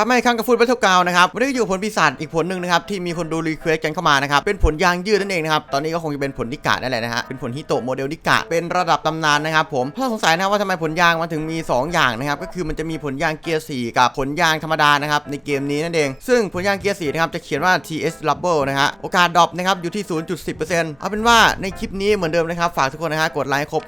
ครับไม่ข้างกับฟุตบัตเทิลกาวนะครับวันนี้อยู่ผลปีศาจอีกผลหนึ่งนะครับที่มีคนดูรีเควสกันเข้ามานะครับเป็นผลยางยืดนั่นเองนะครับตอนนี้ก็คงจะเป็นผลนิกะนั่นแหละนะฮะเป็นผลฮิโตะโมเดลนิกะเป็นระดับตำนานนะครับผมถ้าสงสัยนะว่าทำไมผลยางมันถึงมี 2 อย่างนะครับก็คือมันจะมีผลยางเกียร์4กับผลยางธรรมดานะครับในเกมนี้นั่นเอง ซึ่งผลยางเกียร์4นะครับจะเขียนว่า TS Rubber นะฮะโอกาสดรอปนะครับอยู่ที่ 0.10%เอาเป็นว่าในคลิปนี้เหมือนเดิมนะครับฝากทุกคนนะฮะกดไลค์ครบ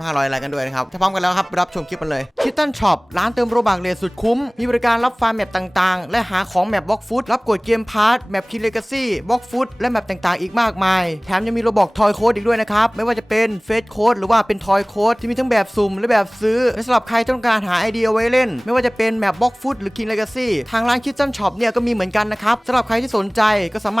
500ไลค์กันด้วยนะครับถ้าพร้อมกันแล้วครับรับชมคลิปกันเลยคิตตันช็อปร้านเติมโรบักเลสสุดคุ้มมีบริการรับฟาร์มแมปต่างๆ และหาของแมปบล็อกฟุตรับกดเกมพาร์ทแมปคินเลกาซี่บล็อกฟุตและแมปต่างๆ อีกมากมาย แถมยังมีโรบอกทอยโค้ดอีกด้วยนะครับ ไม่ว่าจะเป็นเฟสโค้ดหรือว่าเป็นทอยโค้ดที่มีทั้งแบบสุ่มและแบบซื้อและสำหรับใครต้องการหาไอเดียเอาไว้เล่น ไม่ว่าจะเป็นแมปบล็อกฟุตหรือคินเลกาซี่ทางร้านคิตตันช็อปเนี่ยก็มีเหมือนกันนะครับสำหรับใครที่สนใจก็สาม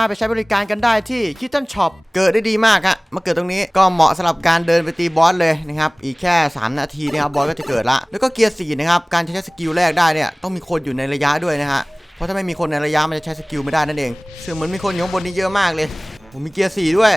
ารถไปใช้บริการกันได้ที่คิตตันช็อปเกิดได้ดีมากฮะมาเกิดตรงนี้ก็เหมาะสำหรับการเดินไปตีบอสเลยนะครับอีกแค่ 3 นาทีนะครับบอสก็จะเกิดละแล้วก็เกียร์สี่นะครับการใช้สกิลแรกได้เนี่ยต้องมีคนอยู่ในระยะด้วยนะฮะ เพราะถ้าไม่มีคนในระยะมันจะใช้สกิลไม่ได้นั่นเองซึ่งเหมือนมีคนอยู่ข้างบนนี้เยอะมากเลยผมมีเกียร์สี่ด้วย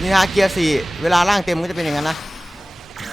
นี่นะฮะเกียร์สี่เวลาล่างเต็มก็จะเป็นอย่างนั้นนะ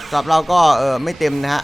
สำหรับเราก็เออไม่เต็มนะฮะ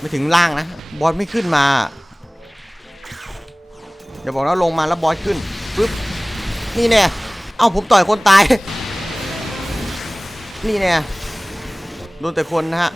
ไม่ถึงล่างนะบอสไม่ขึ้นมาเดี๋ยวบอกว่าลงมาแล้วบอสขึ้นปึ๊บนี่แน่เอ้าผมต่อยคนตาย นี่แน่โดนแต่คนนะฮะ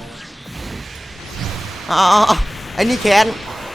อ้าวไอ้นี่แขน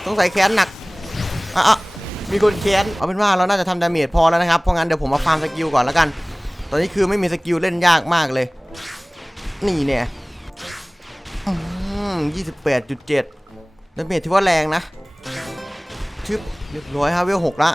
สงสัยแค้นหนัก อะมีคนแค้นเอาเป็นว่าเราน่าจะทำดาเมจพอแล้วนะครับ เพราะงั้นเดี๋ยวผมมาฟาร์มสกิลก่อนแล้วกัน ตอนนี้คือไม่มีสกิลเล่นยากมากเลย นี่เนี่ยยี่สิบแปดจุดเจ็ดดาเมจที่ว่าแรงนะชึบเรียบร้อยฮะเวลหกละ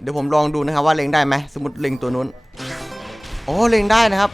เดี๋ยวผมลองดูนะครับว่าเล็งได้ไหมสมมติเล็งตัวนู้นอ๋อเล็งได้นะครับ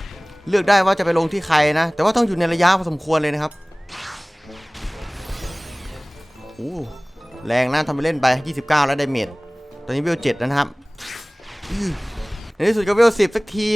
เลือกได้ว่าจะไปลงที่ใครนะ แต่ว่าต้องอยู่ในระยะพอสมควรเลยนะครับโอ้ แรงนะทำไปเล่นไป 29 แล้วได้เมจตอนนี้เวล7นะครับในที่สุดก็เวล10สักที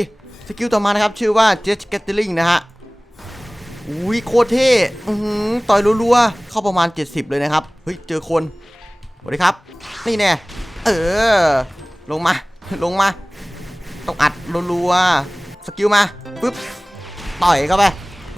สกิลต่อมานะครับ ชื่อว่า Jet Scattering นะฮะอุ้ยโคตรเท่ต่อยรัวๆ เข้าประมาณ 70 เลยนะครับ เฮ้ย เจอคนสวัสดีครับ นี่แน่ เออ ลงมา ลงมา ต้องอัดรัวๆ สกิลมา ปึ๊บ ต่อยเข้าไป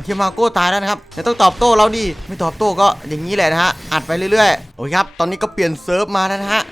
เฮียมาโก้ตายแล้วนะครับเดี๋ยวต้องตอบโต้เราดิไม่ตอบโต้ก็อย่างนี้แหละนะฮะอัดไปเรื่อยๆโอเคครับตอนนี้ก็เปลี่ยนเซิร์ฟมาแล้วนะฮะ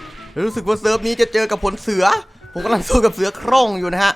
รู้สึกว่าเซิร์ฟนี้จะเจอกับผลเสือ ผมกำลังสู้กับเสือโคร่งอยู่นะฮะ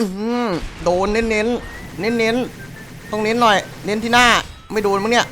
อือโดนเน้นเน้นเน้นเน้นๆต้องเน้นหน่อย เน้นที่หน้าไม่โดนมั้งเนี่ย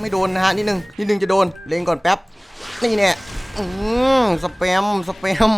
ไม่โดนนะฮะนิดนึงนิดนึงจะโดนเล็งก่อนแป๊บนี่เนี่ยอืมสแปมสแปม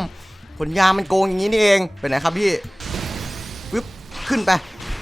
ผลยามันโกงอย่างนี้นี่เองเป็นไหนครับพี่ปึ๊บขึ้นไป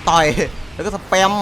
ต่อยแล้วก็สแปม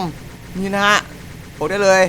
นี่นะฮะบอกได้เลย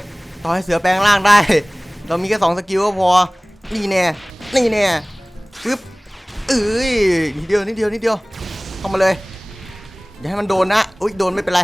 ต่อให้เสือแปลงร่างได้ เรามีแค่สองสกิลก็พอ นี่แน่ นี่แน่ปึ๊บเอ้ยนิดเดียวนิดเดียวนิดเดียว เข้ามาเลย อย่าให้มันโดนนะ อุ้ยโดนไม่เป็นไร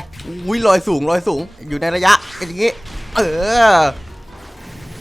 อุ้ยลอยสูงลอยสูง อยู่ในระยะเป็นอย่างงี้ เออ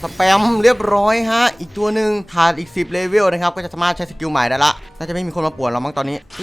สแปมเรียบร้อยฮะ อีกตัวหนึ่งขาดอีก 10 เลเวลนะครับ ก็จะสามารถใช้สกิลใหม่ได้ละ น่าจะไม่มีคนมาป่วนเรามั้งตอนนี้ข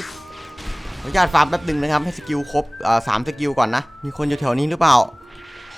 ออนุญาตฟาร์มแป๊บหนึงนะครับ ให้สกิลครบสามสกิลก่อนนะ มีคนอยู่แถวนี้หรือเปล่า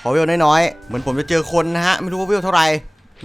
อเวลน้อยๆ เหมือนผมจะเจอคนนะฮะ ไม่รู้ว่าเวลเท่าไหร่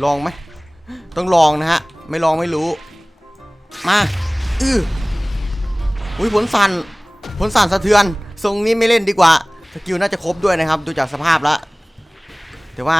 ลองไหม ต้องลองนะฮะ ไม่ลองไม่รู้ มาอื้ออุ้ยผลสั่น ผลสั่นสะเทือน ทรงนี้ไม่เล่นดีกว่า สกิลน่าจะครบด้วยนะครับ ดูจากสภาพแล้ว แต่ว่า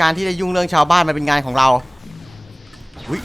การที่จะยุ่งเรื่องชาวบ้านมันเป็นงานของเรา อุ้ย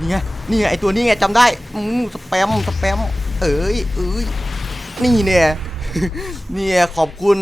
นี่ไง นี่ไงไอตัวนี้ไงจำได้อืมสแปม สแปม เอ้ยเอ้ยนี่เนี่ย เนี่ยขอบคุณ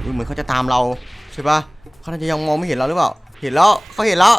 เหมือนเขาจะตามเราใช่ปะเขาน่าจะยังมองไม่เห็นเราหรือเปล่า เห็นแล้วเขาเห็นแล้ว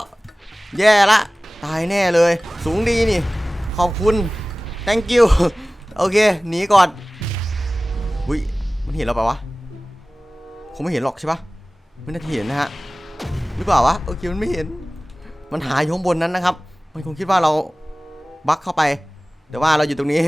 แย่ละ ตายแน่เลย สูงดีนี่ ขอบคุณ thank you โอเค หนีก่อนอุ้ย มันเห็นเราเปล่าวะ คงไม่เห็นหรอกใช่ปะไม่น่าจะเห็นนะฮะ หรือเปล่าวะ โอเค มันไม่เห็น มันหายอยู่ข้างบนนั้นนะครับ มันคงคิดว่าเราบักเข้าไป แต่ว่าเราอยู่ตรงนี้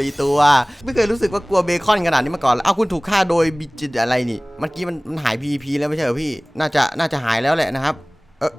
รีตัว ไม่เคยรู้สึกว่ากลัวเบคอนขนาดนี้มาก่อนแล้วอ้าคุณถูกฆ่าโดยบิจิตอะไรนี่เมื่อกี้มันมันหาย PVP แล้วไม่ใช่เหรอพี่ น่าจะน่าจะหายแล้วแหละนะครับ เออ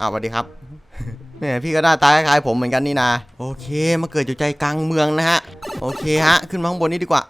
อ้าสวัสดีครับแหมพี่ก็หน้าตาคล้ายผมเหมือนกันนี่นาโอเคมาเกิดอยู่ใจกลางเมืองนะฮะโอเคฮะ ขึ้นมาข้างบนนี้ดีกว่า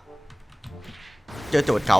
เจอโจทย์เก่า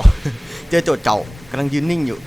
เจอโจทย์เก่ากำลังยืนนิ่งอยู่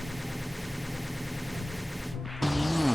อืม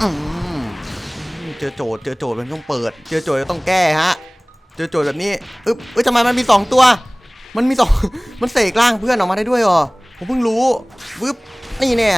อืม เจอโจทย์เจอโจทย์มันต้องเปิด เจอโจทย์ต้องแก้ฮะ เจอโจทย์แบบนี้อึ๊บเอ้ยทำไมมันมีสองตัว มันมีสองมันเสกร่างเพื่อนออกมาได้ด้วยเหรอผมเพิ่งรู้วึบนี่แน่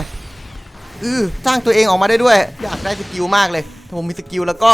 เออสร้างตัวเองออกมาได้ด้วย อยากได้สกิลมากเลย ถ้าผมมีสกิลแล้วก็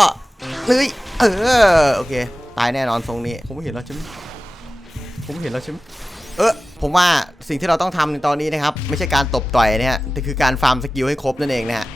เฮ้ยเออโอเค ตายแน่นอนทรงนี้ ผมเห็นแล้วใช่ไหมผมเห็นแล้วใช่ไหมเออผมว่าสิ่งที่เราต้องทำในตอนนี้นะครับ ไม่ใช่การตบต่อยนะฮะแต่คือการฟาร์มสกิลให้ครบนั่นเองนะฮะ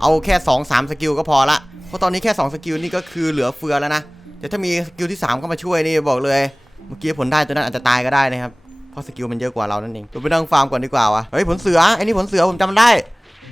เอาแค่ 2 3 สกิลก็พอละ เพราะตอนนี้แค่ 2 สกิลนี่ก็คือเหลือเฟือแล้วนะแต่ถ้ามีสกิลที่ 3 เข้ามาช่วยนี่บอกเลย เมื่อกี้ผลได้ตัวนั้นอาจจะตายก็ได้นะครับ เพราะสกิลมันเยอะกว่าเรานั่นเองเราไปนั่งฟาร์มก่อนดีกว่าวะเฮ้ยผลเสือไอ้นี่ผลเสือผมจำได้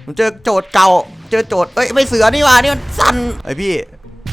ผมเจอโจทย์เก่า เจอโจทย์เอ้ยไม่เสือนี่ว่านี่มันสันเฮ้ยพี่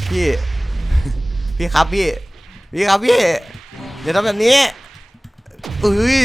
พี่ พี่ครับพี่ พี่ครับพี่อย่าทำแบบนี้เอ้ย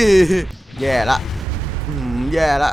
แย่ละอืมแย่ละ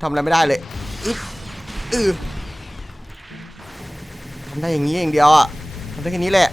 ทำอะไรไม่ได้เลยอึ๊บอือ ทำได้อย่างนี้อย่างเดียวอะทำได้แค่นี้แหละ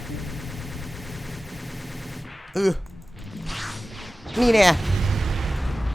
เออนี่เนี่ย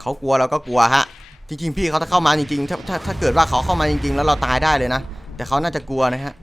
เขากลัวเราก็กลัวฮะ จริงๆพี่เขาถ้าเข้ามาจริงๆถ้าถ้าถ้าเกิดว่าเขาเข้ามาจริง ๆ แล้วเราตายได้เลยนะ แต่เขาน่าจะกลัวนะฮะ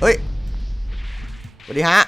เฮ้ยสวัสดีฮะ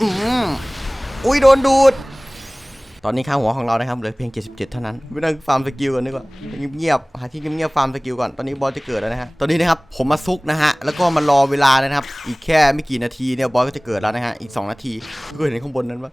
อืมอุ้ยโดนดูด ตอนนี้ค่าหัวของเรานะครับเหลือเพียง 77 เท่านั้นไม่ต้องฟาร์มสกิลก่อนดีกว่าเงียบๆหาที่เงียบๆฟาร์มสกิลก่อนตอนนี้บอสจะเกิดแล้วนะฮะตอนนี้นะครับผมมาซุกนะฮะแล้วก็มารอเวลานะครับ อีกแค่ไม่กี่นาทีเนี่ยบอสก็จะเกิดแล้วนะฮะอีก 2 นาทีก็เห็นข้างบนนั้นปะ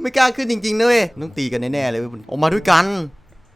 ไม่กล้าขึ้นจริงๆนะเว้ยต้องตีกันแน่ๆเลยออกมาด้วยกัน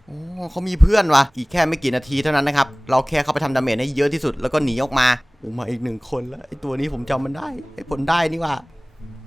โอ้เขามีเพื่อนวะอีกแค่ไม่กี่นาทีเท่านั้นนะครับ เราแค่เข้าไปทำดาเมจให้เยอะที่สุดแล้วก็หนีออกมาโอ้มาอีกหนึ่งคนแล้วไอตัวนี้ผมจำมันได้ไอผลได้นี่ว่า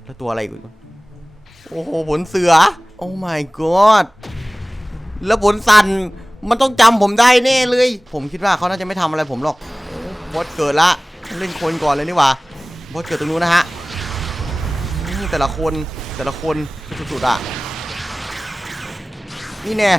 แล้วตัวอะไรอีกโอ้โหผลเสือ โอ้ my god แล้วผลสันมันต้องจำผมได้แน่เลย ผมคิดว่าเขาน่าจะไม่ทำอะไรผมหรอกบอสเกิดละ เล่นคนก่อนเลยนี่หว่าบอสเกิดตรงนู้นนะฮะแต่ละคนแต่ละคนสุดๆอะ นี่แน่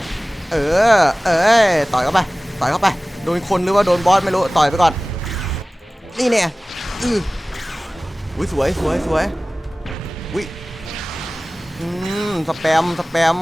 เออ เออต่อยเข้าไป ต่อยเข้าไป โดนคนหรือว่าโดนบอสไม่รู้ ต่อยไปก่อน นี่เนี่ยอืออุ้ยสวยสวยสวยอุ้ย อืมสแปมสแปม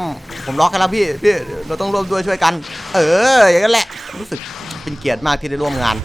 ผมล็อกกันแล้วพี่พี่เราต้องร่วมด้วยช่วยกัน เออ อย่างนั้นแหละ รู้สึกเป็นเกียรติมากที่ได้ร่วมงาน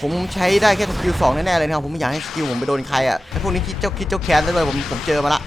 ผมใช้ได้แค่สกิลสองแน่ๆเลยนะครับผมไม่อยากให้สกิลผมไปโดนใครอะไอพวกนี้คิดเจ้าคิดเจ้าแค้นซะด้วยผมผมเจอมาละ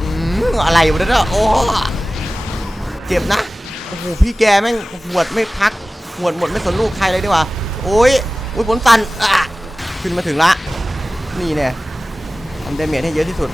อืมอะไรวะเนี่ยโอ้เจ็บนะโอ้โหพี่แกแม่งหวดไม่พักหวดหมดไม่สนลูกใครเลยดีกว่าโอ้ยโอ้ยผลตันอะขึ้นมาถึงละนี่เนี่ยทำเดเมจให้เยอะที่สุด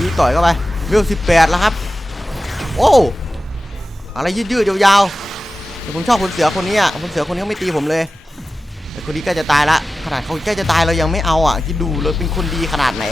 นี่ต่อยเข้าไปเวลสิบแปดแล้วครับ โอ้อะไรยืดๆยาวๆแต่ผมชอบคนเสือคนนี้อะคนเสือคนนี้เขาไม่ตีผมเลย แต่คนนี้ใกล้จะตายละขนาดเขาใกล้จะตายเรายังไม่เอาอะคิดดูเลยเป็นคนดีขนาดไหน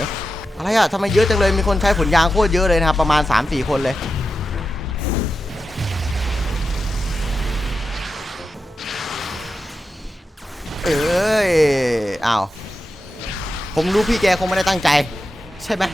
อะไรอะทำไมเยอะจังเลยมีคนใช้ผลยางโคตรเยอะเลยนะครับประมาณ 3-4 คนเลยเอ้ยอ้าวผมรู้พี่แกคงไม่ได้ตั้งใจ ใช่ไหม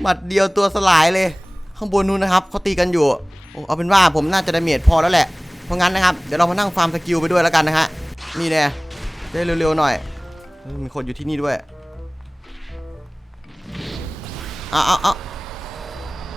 หมัดเดียวตัวสลายเลย ข้างบนนู้นนะครับเขาตีกันอยู่เอาเป็นว่าผมน่าจะได้เมียดพอแล้วแหละ เพราะงั้นนะครับ เดี๋ยวเรามานั่งฟาร์มสกิลไปด้วยแล้วกันนะฮะ นี่แน่ได้เร็วๆหน่อย มีคนอยู่ที่นี่ด้วยเอาเอาเอา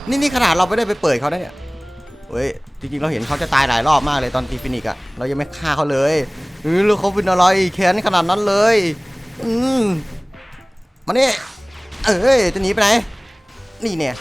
นี่นี่ขนาดเราไม่ได้ไปเปิดเขานะเนี่ยเฮ้ย จริงๆ เราเห็นเขาจะตายหลายรอบมากเลยตอนตีฟินิกอะเรายังไม่ฆ่าเขาเลยเออแล้วเขาเป็นอะไรแค้นขนาดนั้นเลย อืมมานี่เอ้ย จะหนีไปไหน นี่เนี่ย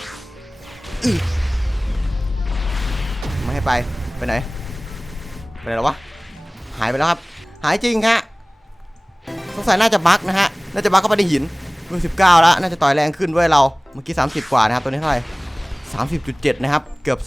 อืไม่ให้ไป ไปไหน ไปไหนแล้ววะ หายไปแล้วครับ หายจริงฮะ สงสัยน่าจะบั๊กนะฮะ น่าจะบั๊กเข้าไปในหินเบอร์สิบเก้าแล้ว น่าจะต่อยแรงขึ้นด้วยเรา เมื่อกี้30กว่านะครับ ตัวนี้เท่าไหร่30.7นะครับ เกือบ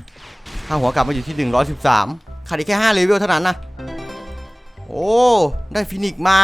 31ค่าหัวกลับมาอยู่ที่113ขาดอีกแค่5เลเวลเท่านั้นนะ โอ้ ได้ฟินิกมา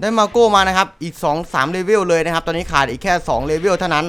ได้มาโก้มานะครับ อีก2 3เลเวลเลยนะครับ ตอนนี้ขาดอีกแค่2เลเวลเท่านั้น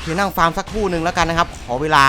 เที่นั่งฟาร์มสักครู่หนึ่งแล้วกันนะครับ ขอเวลา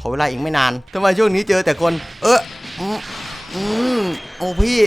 ขอเวลาอีกไม่นานทำไมช่วงนี้เจอแต่คน เอออืมอืมโอ้พี่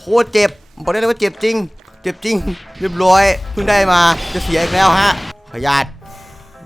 โคตรเจ็บบอกได้เลยว่าเจ็บจริง เจ็บจริง เรียบร้อยเพิ่งได้มาจะเสียอีกแล้วฮะขออนุญาต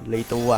เลยตัว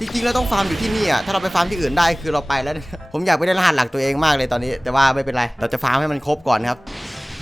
จริงๆเราต้องฟาร์มอยู่ที่นี่อะถ้าเราไปฟาร์มที่อื่นได้คือเราไปแล้ว ผมอยากไปได้รหัสหลักตัวเองมากเลยตอนนี้ แต่ว่าไม่เป็นไร เราจะฟาร์มให้มันครบก่อนนะครับ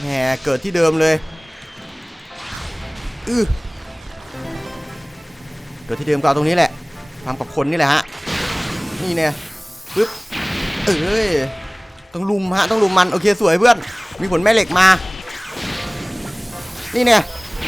แหมเกิดที่เดิมเลยอือิดที่เดิมก็เอาตรงนี้แหละฟาร์มกับคนนี่แหละฮะ นี่เนี่ยปึ๊บ เอ้ย ต้องลุมฮะ ต้องลุมมัน โอเคสวยเพื่อน มีผลแม่เหล็กมา นี่เนี่ย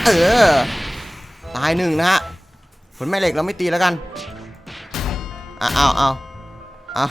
เออ ตายหนึ่งนะฮะ ผลแม่เหล็กเราไม่ตีแล้วกันอ้าวอ้าวอ้าวอ้า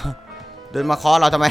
เดินมาเคาะเราทำไม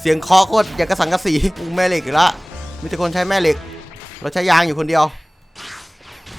เสียงเคาะโคตรอยางกระสังกระสีอูแม่เหล็กอีกแล้วมีแต่คนใช้แม่เหล็ก เราใช้ยางอยู่คนเดียว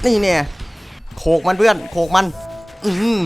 นี่เนี่ย โขกมันเพื่อน โขกมัน อืม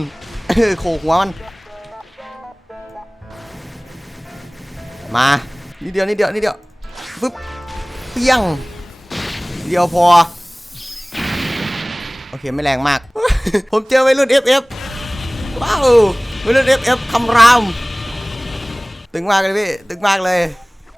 เอโขกหัวมัน มานิดเดียวนิดเดียวนิดเดียวปึ๊บเปี้ยง เดียวพอ โอเคไม่แรงมาก ผมเจอวัยรุ่น FF ว้าววัยรุ่น FF คำราม ตึงมากเลยพี่ ตึงมากเลย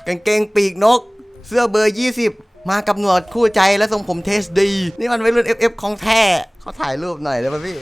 กางเกงปีกนก เสื้อเบอร์ 20 มากับหนวดคู่ใจและทรงผมเทสดี นี่มันวัยรุ่น FF ของแท้ เขาถ่ายรูปหน่อยได้ป่ะพี่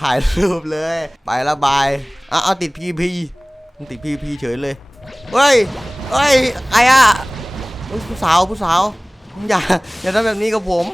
ถ่ายรูปเลย ไปละบายเอาเอาติด PP มันติด PP เฉยเลยเฮ้ยเฮ้ยไอ้อะเฮ้ยผู้สาวผู้สาวอย่าอย่าทำแบบนี้กับผม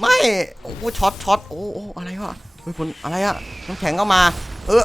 ไม่โอ้ช็อตช็อตโอ้โอ้อะไรวะเฮ้ยผลอะไรอะน้ำแข็งก็มา เออ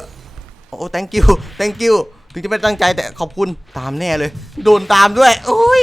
โอ้ thank you thank you ถึงจะไม่ตั้งใจแต่ขอบคุณตามแน่เลย โดนตามด้วยโอ้ย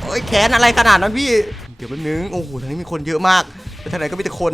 โอ้ยแขนอะไรขนาดนั้นพี่ เดี๋ยวแป๊บนึงโอ้โหทางนี้มีคนเยอะมาก แต่ทางไหนก็มีแต่คน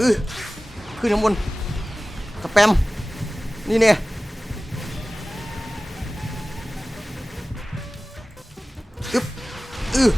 อือขึ้นข้างบนสแปม นี่เนี่ยอึ๊บอือ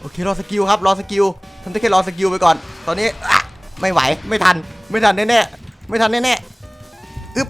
โอเค รอสกิลครับ รอสกิลทำได้แค่รอสกิลไปก่อน ตอนนี้อะไม่ไหว ไม่ทัน ไม่ทันแน่ๆ ไม่ทันแน่ๆ อึ๊บ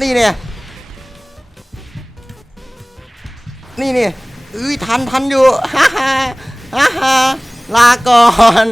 นี่เนี่ย นี่เนี่ยอุ้ยทันทันอยู่ ฮ่าฮ่าฮ่าฮ่า ลาก่อน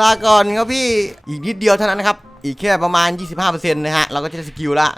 ลาก่อนครับพี่ อีกนิดเดียวเท่านั้นนะครับ อีกแค่ประมาณ 25%นะฮะ เราก็จะได้สกิลละ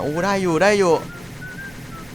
โอ้ได้อยู่ได้อยู่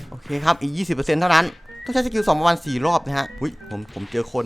โอเคครับ อีก 20%เท่านั้น ต้องใช้สกิลสองประมาณ4รอบนะฮะ อุ้ย ผม ผมเจอคน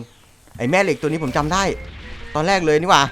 ไอ้แม่เหล็กตัวนี้ผมจำได้ ตอนแรกเลยนี่หว่า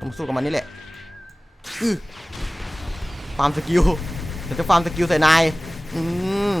ต้องสู้กับมันนี่แหละ อือฟาร์มสกิลเดี๋ยวจะฟาร์มสกิลใส่นาย อืม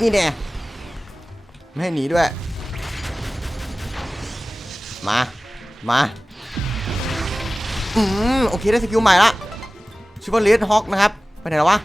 นี่แน่ ไม่ให้หนีด้วย มา มาอืมโอเคได้สกิลใหม่ละชิวเลสฮอกนะครับไปไหนแล้ววะ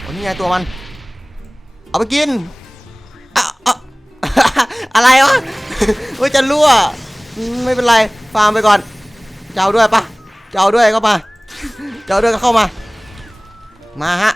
โอ้นี่ไงตัวมัน เอาไปกินอะอะอะไรวะว่าจะรั่ว ไม่เป็นไร ฟาร์มไปก่อน เจะเอาด้วยปะเจะเอาด้วยก็มาจะเอาด้วยก็เข้ามา มาฮะ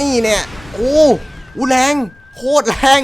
นี่เนี่ยโอ้โหแรง โคตรแรง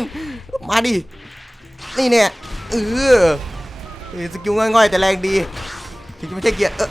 มาดิ นี่เนี่ยเออสกิลง่อยๆ แต่แรงดี ถึงจะไม่ใช่เกียร์ เออ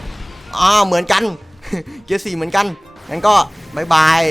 อ่าเหมือนกัน เกียร์สี่เหมือนกัน งั้นก็บายบาย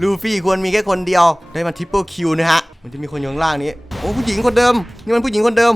ลูฟี่ควรมีแค่คนเดียว ได้มันทริปเปิลคิวนะฮะ มันจะมีคนอยู่ข้างล่างนี้ โอ้ผู้หญิงคนเดิม นี่มันผู้หญิงคนเดิม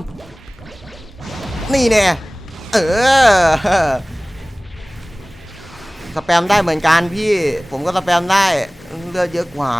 นี่แน่เออสแปมได้เหมือนกันพี่ ผมก็สแปมได้ เลือดเยอะกว่า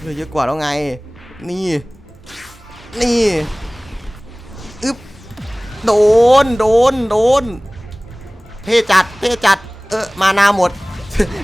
เลือดเยอะกว่าแล้วไง นี่ นี่อึ๊บโดน โดน โดน เท่จัด เท่จัด เออ มานาหมด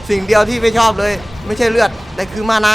สิ่งเดียวที่ไม่ชอบเลย ไม่ใช่เลือด แต่คือมานา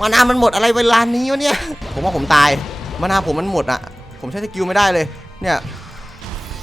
มานามันหมดอะไรเวลานี้วะเนี่ย ผมว่าผมตาย มานาผมมันหมดอะผมใช้สกิลไม่ได้เลย เนี่ย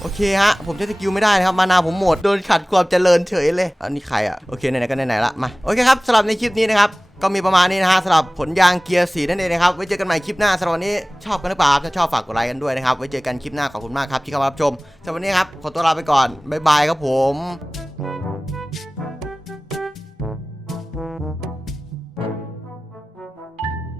โอเคฮะ ผมใช้สกิลไม่ได้นะครับ มานาผมหมด โดนขัดความเจริญเฉยเลย อันนี้ใครอะโอเค ไหนๆก็ไหนๆละ มา โอเคครับสำหรับในคลิปนี้นะครับ ก็มีประมาณนี้นะฮะสำหรับผลยางเกียร์สีนั่นเองนะครับไว้เจอกันใหม่คลิปหน้าสำหรับวันนี้ชอบกันหรือเปล่าถ้าชอบฝากกดไลค์กันด้วยนะครับไว้เจอกันคลิปหน้าขอบคุณมากครับที่เข้ามารับชมสำหรับวันนี้ครับขอตัวลาไปก่อนบ๊ายบายครับผม